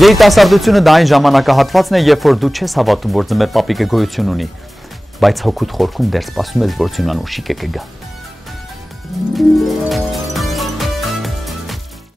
Երիտասարդությունը դա այն ժամանակահատվածն է, երբ որ դու չես հավատում, որ ձմեր պապիկը գոյություն ունի, բայց հոգուտ խորքում դեռ սպասում ես, որ ցյունան ուշիկը կգա։